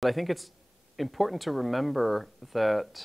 But I think it's important to remember that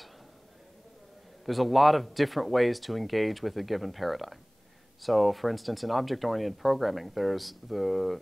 there's a lot of different ways to engage with a given paradigm. So for instance, in object-oriented programming, there's the,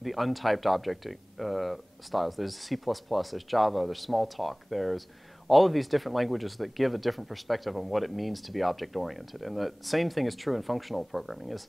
the untyped object uh, styles. There's C++, there's Java, there's Smalltalk, there's all of these different languages that give a different perspective on what it means to be object-oriented. And the same thing is true in functional programming, is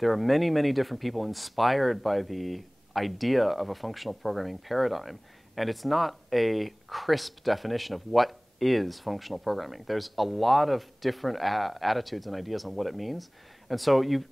there are many, many different people inspired by the idea of a functional programming paradigm. And it's not a crisp definition of what is functional programming. There's a lot of different attitudes and ideas on what it means. And so you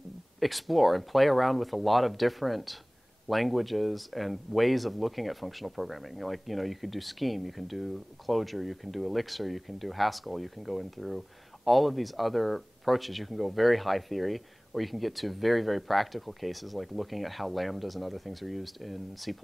explore and play around with a lot of different languages and ways of looking at functional programming. Like, you know, you could do Scheme, you can do Clojure, you can do Elixir, you can do Haskell, you can go in through all of these other approaches. You can go very high theory, or you can get to very, very practical cases like looking at how lambdas and other things are used in C++.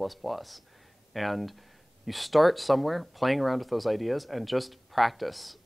And you start somewhere playing around with those ideas and just practice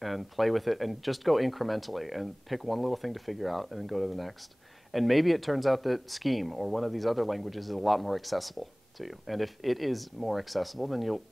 and play with it and just go incrementally and pick one little thing to figure out and then go to the next. And maybe it turns out that Scheme or one of these other languages is a lot more accessible to you. And if it is more accessible, then you'll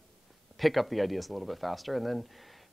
pick up the ideas a little bit faster and then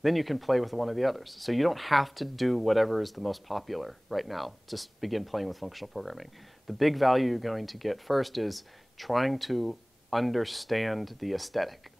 then you can play with one of the others. So you don't have to do whatever is the most popular right now. Just begin playing with functional programming. The big value you're going to get first is trying to understand the aesthetic,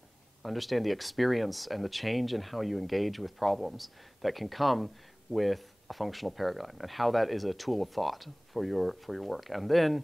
understand the experience and the change in how you engage with problems that can come with a functional paradigm and how that is a tool of thought for your, for your work. And then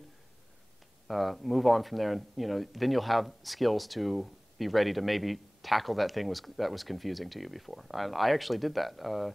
uh, move on from there and you know, then you'll have skills to be ready to maybe tackle that thing was, that was confusing to you before. And I actually did that. Uh,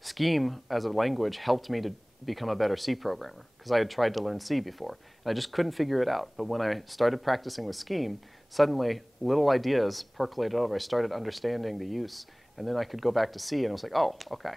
Scheme as a language helped me to become a better C programmer because I had tried to learn C before. And I just couldn't figure it out. But when I started practicing with Scheme, suddenly little ideas percolated over. I started understanding the use. And then I could go back to C and I was like, oh, okay,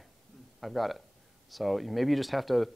I've got it. So maybe you just have to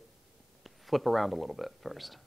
flip around a little bit first.